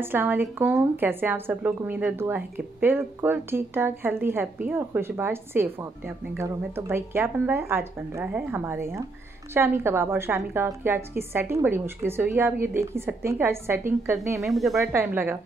अस्सलाम वालेकुम कैसे आप सब लोग? उम्मीद है दुआ है कि बिल्कुल ठीक ठाक हेल्दी हैप्पी और खुशबाश सेफ़ हो अपने अपने घरों में। तो भाई, क्या बन रहा है? आज बन रहा है हमारे यहाँ शामी कबाब। और शामी कबाब की आज की सेटिंग बड़ी मुश्किल से हुई है। आप ये देख ही सकते हैं कि आज सेटिंग करने में मुझे बड़ा टाइम लगा।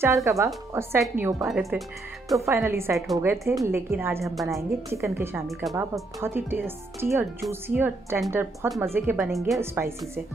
चार कबाब और सेट नहीं हो पा रहे थे तो फाइनली सेट हो गए थे। लेकिन आज हम बनाएँगे चिकन के शामी कबाब और बहुत ही टेस्टी और जूसी और टेंडर बहुत मज़े के बनेंगे स्पाइसी से।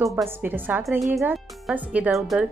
तो बस मेरे साथ रहिएगा। बस इधर उधर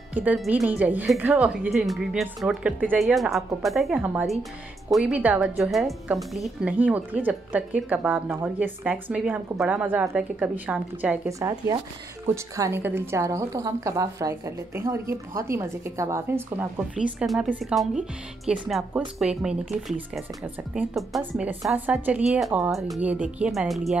किधर भी नहीं जाइएगा और ये इंग्रेडिएंट्स नोट करते जाइए और आपको पता है कि हमारी कोई भी दावत जो है कंप्लीट नहीं होती है जब तक कि कबाब ना हो। और ये स्नैक्स में भी हमको बड़ा मज़ा आता है कि कभी शाम की चाय के साथ या कुछ खाने का दिल चाह रहा हो तो हम कबाब फ्राई कर लेते हैं। और ये बहुत ही मज़े के कबाब हैं। इसको मैं आपको फ्रीज़ करना भी सिखाऊँगी कि इसमें आपको इसको एक महीने के लिए फ्रीज़ कैसे कर सकते हैं। तो बस मेरे साथ साथ चलिए और ये देखिए मैंने लिया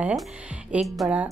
है एक बड़ा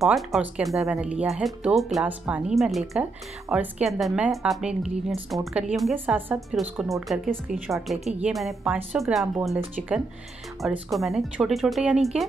पॉट और उसके अंदर मैंने लिया है दो ग्लास पानी मैं लेकर और इसके अंदर मैं आपने इंग्रेडिएंट्स नोट कर लिए होंगे, साथ साथ फिर उसको नोट करके स्क्रीनशॉट लेके ये मैंने 500 ग्राम बोनलेस चिकन और इसको मैंने छोटे छोटे यानी कि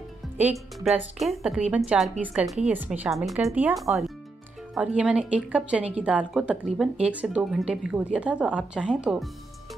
एक ब्रेस्ट के तकरीबन चार पीस करके ये इसमें शामिल कर दिया और और ये मैंने एक कप चने की दाल को तकरीबन एक से दो घंटे भिगो दिया था तो आप चाहें तो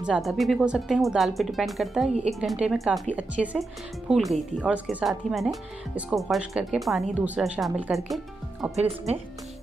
ज़्यादा भी भिगो सकते हैं, वो दाल पे डिपेंड करता है। ये एक घंटे में काफ़ी अच्छे से फूल गई थी और उसके साथ ही मैंने इसको वॉश करके पानी दूसरा शामिल करके और फिर इसमें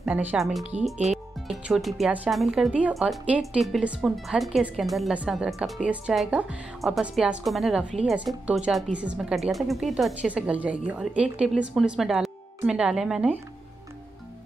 मैंने शामिल की एक एक छोटी प्याज शामिल कर दी और एक टेबल स्पून भर के इसके अंदर लहसुन अदरक का पेस्ट जाएगा। और बस प्याज को मैंने रफली ऐसे दो चार पीसेस में कर दिया था क्योंकि ये तो अच्छे से गल जाएगी। और एक टेबल स्पून इसमें डाल, इसमें डाले मैंने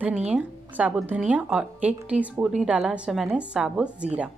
धनिया, साबुत धनिया और एक टीस्पून ही डाला इसमें मैंने साबुत ज़ीरा।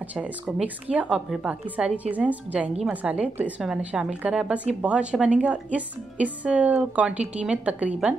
अच्छा इसको मिक्स किया और फिर बाकी सारी चीज़ें, जाएँगी मसाले तो इसमें मैंने शामिल करा है। बस ये बहुत अच्छे बनेंगे और इस इस क्वांटिटी में तकरीबन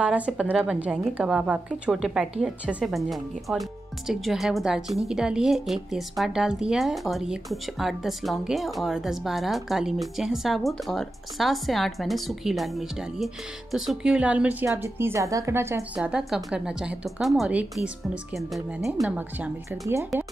बारह से पंद्रह बन जाएँगे कबाब आपके, छोटे पैटी अच्छे से बन जाएँगे। और स्टिक जो है वो दालचीनी की डाली है, एक तेज़पात डाल दिया है और ये कुछ आठ दस लौंगे और दस बारह काली मिर्चें हैं साबुत और सात से आठ मैंने सूखी लाल मिर्च डाली है। तो सूखी हुई लाल मिर्ची आप जितनी ज़्यादा करना चाहें तो ज़्यादा कम करना चाहें तो कम और एक टीस्पून इसके अंदर मैंने नमक शामिल कर दिया है।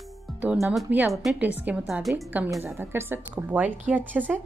तो नमक भी आप अपने टेस्ट के मुताबिक कम या ज़्यादा कर सकते इसको बॉईल किया अच्छे से।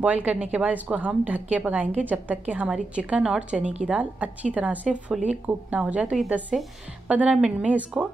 बॉईल करने के बाद इसको हम ढक के पकाएँगे जब तक कि हमारी चिकन और चने की दाल अच्छी तरह से फुली कुक ना हो जाए। तो ये 10 से 15 मिनट में इसको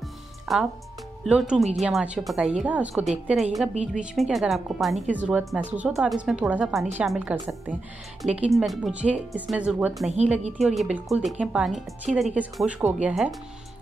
आप लो टू मीडियम आँच पे पकाइएगा और उसको देखते रहिएगा बीच बीच में कि अगर आपको पानी की ज़रूरत महसूस हो तो आप इसमें थोड़ा सा पानी शामिल कर सकते हैं। लेकिन मुझे इसमें ज़रूरत नहीं लगी थी और ये बिल्कुल देखें पानी अच्छी तरीके से खुश्क हो गया है।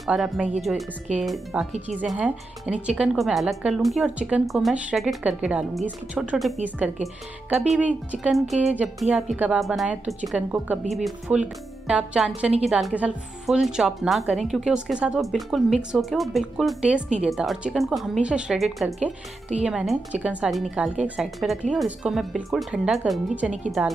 और अब मैं ये जो इसके बाकी चीज़ें हैं, यानी चिकन को मैं अलग कर लूँगी और चिकन को मैं श्रेडिड करके डालूँगी। इसके छोटे छोटे पीस करके। कभी भी चिकन के जब भी आप ये कबाब बनाएँ तो चिकन को कभी भी फुल आप चांचनी की दाल के साथ फुल चॉप ना करें, क्योंकि उसके साथ वो बिल्कुल मिक्स होकर वो बिल्कुल टेस्ट नहीं देता। और चिकन को हमेशा श्रेडिड करके तो ये मैंने चिकन सारी निकाल के एक साइड पे रख ली और इसको मैं बिल्कुल ठंडा करूँगी चने की दाल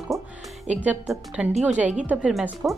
को। एक जब तक ठंडी हो जाएगी तो फिर मैं इसको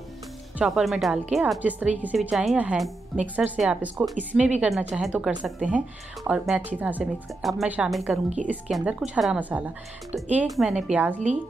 चॉपर में डाल के आप जिस तरीके से भी चाहें या हैंड मिक्सर से आप इसको इसमें भी करना चाहें तो कर सकते हैं। और मैं अच्छी तरह से मिक्स अब मैं शामिल करूँगी इसके अंदर कुछ हरा मसाला। तो एक मैंने प्याज ली,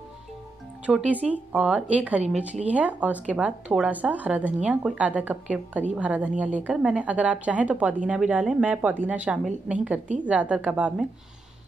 छोटी सी, और एक हरी मिर्च ली है, और उसके बाद थोड़ा सा हरा धनिया, कोई आधा कप के करीब हरा धनिया लेकर मैंने अगर आप चाहें तो पुदीना भी डालें। मैं पुदीना शामिल नहीं करती, ज़्यादातर कबाब में।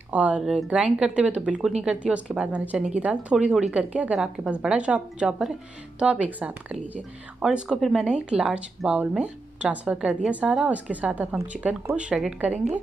और ग्राइंड करते हुए तो बिल्कुल नहीं करती, उसके बाद मैंने चने की दाल थोड़ी थोड़ी करके, अगर आपके पास बड़ा चॉप, चॉपर है तो आप एक साथ कर लीजिए। और इसको फिर मैंने एक लार्ज बाउल में ट्रांसफ़र कर दिया सारा, और इसके साथ अब हम चिकन को श्रेडिड करेंगे।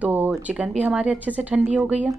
तो चिकन भी हमारे अच्छे से ठंडी हो गई है,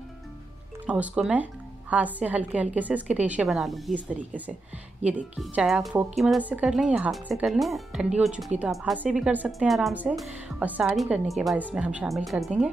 और उसको मैं हाथ से हल्के हल्के से इसके रेशे बना लूँगी इस तरीके से। ये देखिए, चाहे आप फोक की मदद से कर लें या हाथ से कर लें, ठंडी हो चुकी है तो आप हाथ से भी कर सकते हैं आराम से, और सारी करने के बाद इसमें हम शामिल कर देंगे।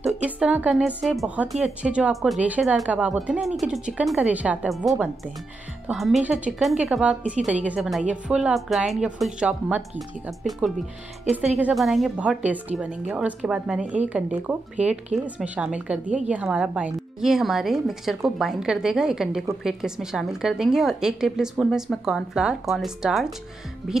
तो इस तरह करने से बहुत ही अच्छे जो आपको रेशेदार कबाब होते हैं ना, यानी कि जो चिकन का रेशा आता है, वो बनते हैं। तो हमेशा चिकन के कबाब इसी तरीके से बनाइए। फुल आप ग्राइंड या फुल चॉप मत कीजिएगा, बिल्कुल भी। इस तरीके से बनाएँगे, बहुत टेस्टी बनेंगे। और उसके बाद मैंने एक अंडे को फेंट के इसमें शामिल कर दिया। ये हमारा बाइंड ये हमारे मिक्सचर को बाइंड कर देगा, एक अंडे को फेंट के इसमें शामिल कर देंगे और एक टेबल स्पून में इसमें कॉर्नफ्लावर कॉर्न स्टार्च भी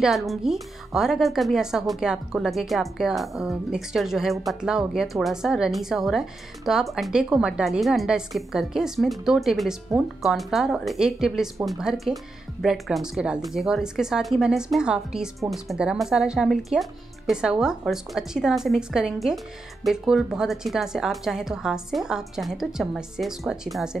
डालूँगी। और अगर कभी ऐसा हो कि आपको लगे कि आपका मिक्सचर जो है वो पतला हो गया थोड़ा सा रनी सा हो रहा है तो आप अंडे को मत डालिएगा, अंडा स्किप करके इसमें दो टेबल स्पून कॉर्नफ्लावर और एक टेबल स्पून भर के ब्रेड क्रम्स के डाल दीजिएगा। और इसके साथ ही मैंने इसमें हाफ़ टी स्पून इसमें गर्म मसाला शामिल किया, पिसा हुआ, और इसको अच्छी तरह से मिक्स करेंगे। बिल्कुल बहुत अच्छी तरह से आप चाहें तो हाथ से, आप चाहें तो चम्मच से, इसको अच्छी तरह से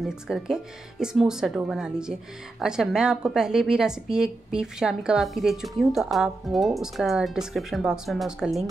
मिक्स करके स्मूथ सा डो बना लीजिए। अच्छा मैं आपको पहले भी रेसिपी एक बीफ शामी कबाब की दे चुकी हूँ तो आप वो उसका डिस्क्रिप्शन बॉक्स में मैं उसका लिंक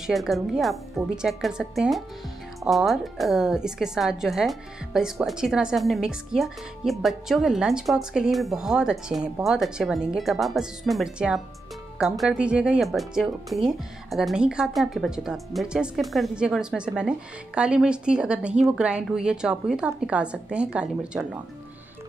शेयर करूँगी, आप वो भी चेक कर सकते हैं। और इसके साथ जो है, बस इसको अच्छी तरह से हमने मिक्स किया। ये बच्चों के लंच बॉक्स के लिए भी बहुत अच्छे हैं, बहुत अच्छे बनेंगे कबाब। बस उसमें मिर्चें आप कम कर दीजिएगा या बच्चे के लिए अगर नहीं खाते हैं आपके बच्चे तो आप मिर्चें स्किप कर दीजिएगा और इसमें से मैंने काली मिर्च थी, अगर नहीं वो ग्राइंड हुई है चॉप हुई है तो आप निकाल सकते हैं काली मिर्च और लौंग।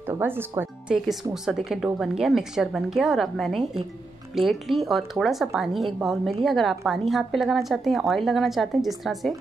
तो बस इसको अच्छे एक स्मूथ सा देखें डो बन गया मिक्सचर बन गया और अब मैंने एक प्लेट ली और थोड़ा सा पानी एक बाउल में लिया। अगर आप पानी हाथ पे लगाना चाहते हैं, ऑयल लगाना चाहते हैं, जिस तरह से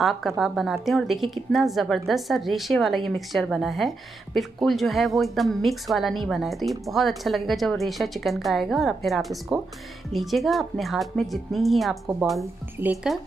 आप कबाब बनाते हैं, और देखिए कितना ज़बरदस्त सा रेशे वाला ये मिक्सचर बना है। बिल्कुल जो है वो एकदम मिक्स वाला नहीं बना है। तो ये बहुत अच्छा लगेगा जब रेशा चिकन का आएगा, और फिर आप इसको लीजिएगा अपने हाथ में जितनी ही आपको बॉल लेकर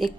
एक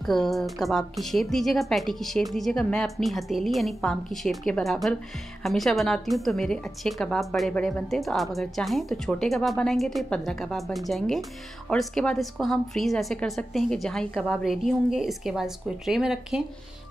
कबाब की शेप दीजिएगा, पैटी की शेप दीजिएगा। मैं अपनी हथेली यानी पाम की शेप के बराबर हमेशा बनाती हूँ तो मेरे अच्छे कबाब बड़े बड़े बनते हैं। तो आप अगर चाहें तो छोटे कबाब बनाएँगे तो ये पंद्रह कबाब बन जाएँगे। और इसके बाद इसको हम फ्रीज़ ऐसे कर सकते हैं कि जहाँ ये कबाब रेडी होंगे, इसके बाद इसको ट्रे में रखें,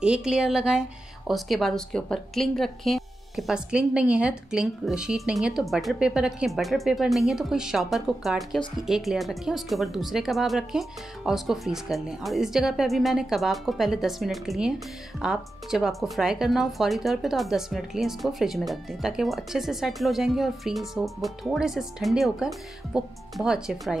एक लेयर लगाएँ और उसके बाद उसके ऊपर क्लिंग रखें। आपके पास क्लिंक नहीं है तो क्लिंक शीट नहीं है तो बटर पेपर रखें। बटर पेपर नहीं है तो कोई शॉपर को काट के उसकी एक लेयर रखें, उसके ऊपर दूसरे कबाब रखें और उसको फ्रीज़ कर लें। और इस जगह पे अभी मैंने कबाब को पहले 10 मिनट के लिए, आप जब आपको फ्राई करना हो फौरी तौर पे तो आप 10 मिनट के लिए इसको फ्रिज में रख दें, ताकि वो अच्छे से सेटल हो जाएँगे और फ्रीज़ हो, वो थोड़े से ठंडे होकर वो बहुत अच्छे फ्राई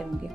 होंगे।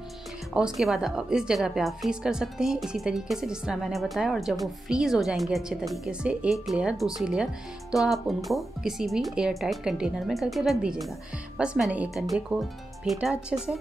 और उसके बाद इस जगह पर आप फ्रीज़ कर सकते हैं, इसी तरीके से जिस तरह मैंने बताया, और जब वो फ्रीज़ हो जाएँगे अच्छे तरीके से, एक लेयर दूसरी लेयर तो आप उनको किसी भी एयर टाइट कंटेनर में करके रख दीजिएगा। बस मैंने एक अंडे को फेंटा अच्छे से,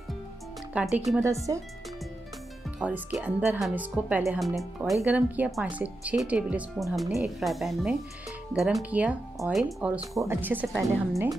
कांटे की मदद से और इसके अंदर हम इसको पहले हमने ऑयल गरम किया, पाँच से छः टेबल स्पून हमने एक फ्राई पैन में गरम किया ऑयल और उसको अच्छे से पहले हमने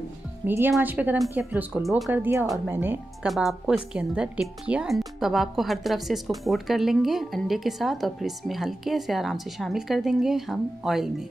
मीडियम आँच पे गरम किया, फिर उसको लो कर दिया और मैंने कबाब को इसके अंदर डिप किया। कबाब को हर तरफ़ से इसको कोट कर लेंगे अंडे के साथ और फिर इसमें हल्के से आराम से शामिल कर देंगे हम ऑयल में।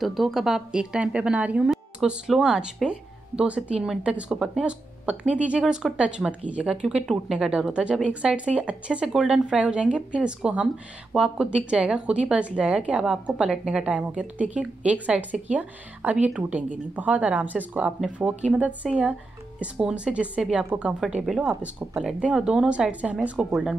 तो दो कबाब एक टाइम पे बना रही हूँ मैं। इसको स्लो आँच पे दो से तीन मिनट तक इसको पकने पकने दीजिएगा और इसको टच मत कीजिएगा, क्योंकि टूटने का डर होता है। जब एक साइड से ये अच्छे से गोल्डन फ्राई हो जाएँगे, फिर इसको हम, वो आपको दिख जाएगा, खुद ही पता चल जाएगा कि अब आपको पलटने का टाइम हो गया। तो देखिए, एक साइड से किया, अब ये टूटेंगे नहीं। बहुत आराम से इसको आपने फोक की मदद से या स्पून से, जिससे भी आपको कंफर्टेबल हो, आप इसको पलट दें। और दोनों साइड से हमें इसको गोल्डन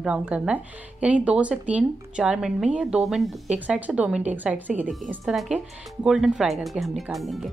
ब्राउन करना है। यानी दो से तीन, चार मिनट में ये दो मिनट, एक साइड से दो मिनट, एक साइड से ये देखें इस तरह के गोल्डन फ्राई करके हम निकाल लेंगे।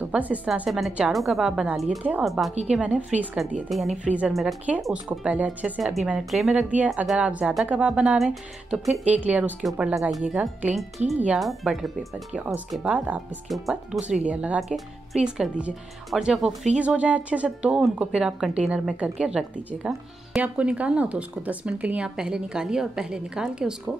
तो बस इस तरह से मैंने चारों कबाब बना लिए थे और बाकी के मैंने फ्रीज़ कर दिए थे, यानी फ्रीज़र में रखे, उसको पहले अच्छे से अभी मैंने ट्रे में रख दिया है। अगर आप ज़्यादा कबाब बना रहे हैं तो फिर एक लेयर उसके ऊपर लगाइएगा क्लिंक की या बटर पेपर की, और उसके बाद आप इसके ऊपर दूसरी लेयर लगा के फ्रीज़ कर दीजिए। और जब वो फ्रीज़ हो जाए अच्छे से तो उनको फिर आप कंटेनर में करके रख दीजिएगा। ये आपको निकालना हो तो उसको दस मिनट के लिए आप पहले निकालिए और पहले निकाल के उसको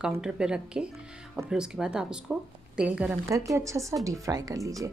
काउंटर पर रख के, और फिर उसके बाद आप उसको तेल गरम करके अच्छा सा डीप फ्राई कर लीजिए।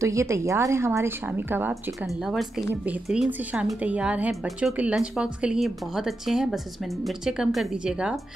तो ये तैयार है हमारे शामी कबाब चिकन लवर्स के लिए। बेहतरीन से शामी तैयार हैं। बच्चों के लंच बॉक्स के लिए बहुत अच्छे हैं। बस इसमें मिर्चें कम कर दीजिएगा आप।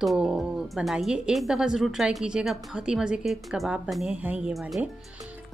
तो बनाइए। एक दफ़ा ज़रूर ट्राई कीजिएगा। बहुत ही मज़े के कबाब बने हैं ये वाले।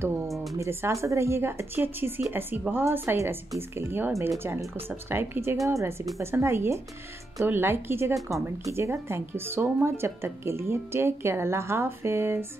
तो मेरे साथ साथ रहिएगा अच्छी अच्छी सी ऐसी बहुत सारी रेसिपीज़ के लिए। और मेरे चैनल को सब्सक्राइब कीजिएगा और रेसिपी पसंद आई है तो लाइक कीजिएगा कमेंट कीजिएगा। थैंक यू सो मच जब तक के लिए टेक केयर अल्लाह हाफिज़।